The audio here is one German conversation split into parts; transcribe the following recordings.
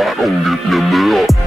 I don't get no more.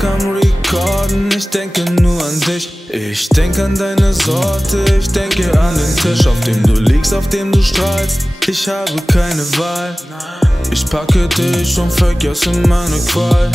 Tag am Recorden, ich denke nur an dich. Ich denke an deine Sorte, ich denke an den Tisch, auf dem du liegst, auf dem du strahlst. Ich habe keine Wahl. Ich packe dich und vergesse meine Qual.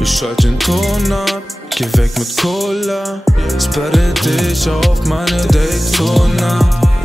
Ich schalte den Ton ab, geh weg mit Cola. Sperre dich auf meine Daytona.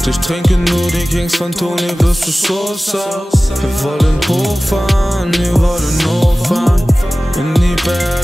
Ich trinke nur die Kings von Tony vs. Sosa. Wir wollen hochfahren, wir wollen hochfahren.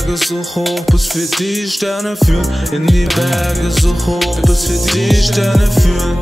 Berge so hoch, bis wir die Sterne fühlen. In die Berge so hoch, bis wir die Sterne fühlen.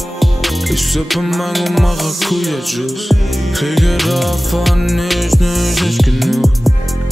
Ich sippe Mango Maracuja Juice. Kriege davon nicht, nicht, nicht genug.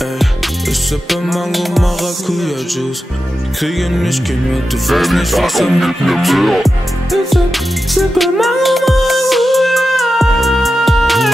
Ey, ich sippe Mango Maracuja Juice. Kriege nicht genug, du weißt nicht, was er mit mir tut. Ich sipp, sippe Mango Maracuja.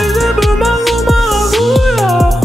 Ich sippe Mango Maracuja.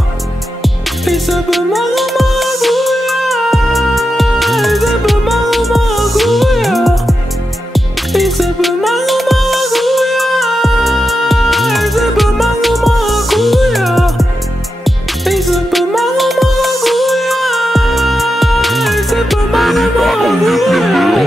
Ich sippe Mango Maracuja.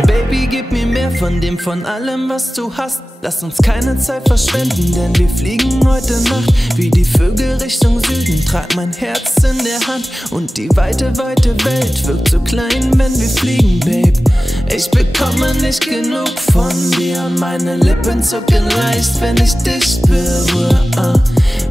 Baby, gib mir mehr von dem, von allem, was du hast. Lass uns keine Zeit verschwenden, denn wir fliegen heute Nacht wie die Vögel Richtung Süden. Trag mein Herz in der Hand und die weite, weite Welt wirkt so klein, wenn wir fliegen, Babe. Ich bekomme nicht genug von dir meine Lippen zucken leicht, wenn ich dich berühre. Uh.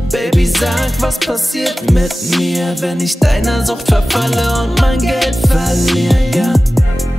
Baby, sag, was passiert mit mir, wenn ich deiner Sucht verfalle und mein Geld verliere, ja.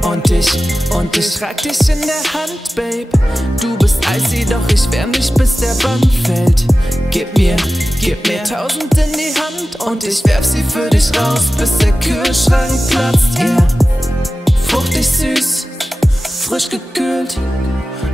Und ich, und ich trag dich in der Hand, Babe. Du bist icy, doch ich wärm dich, bis der Band fällt. Gib mir, gib mir tausend in die Hand und ich werf sie für dich raus, bis der Kühlschrank platzt, yeah. Fruchtig süß, frisch gekühlt.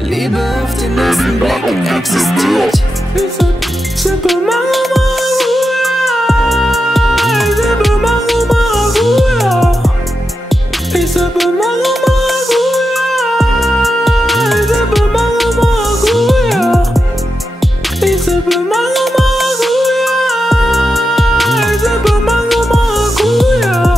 Liebe auf den ersten Blick existiert. Ich sipp, sippe Mango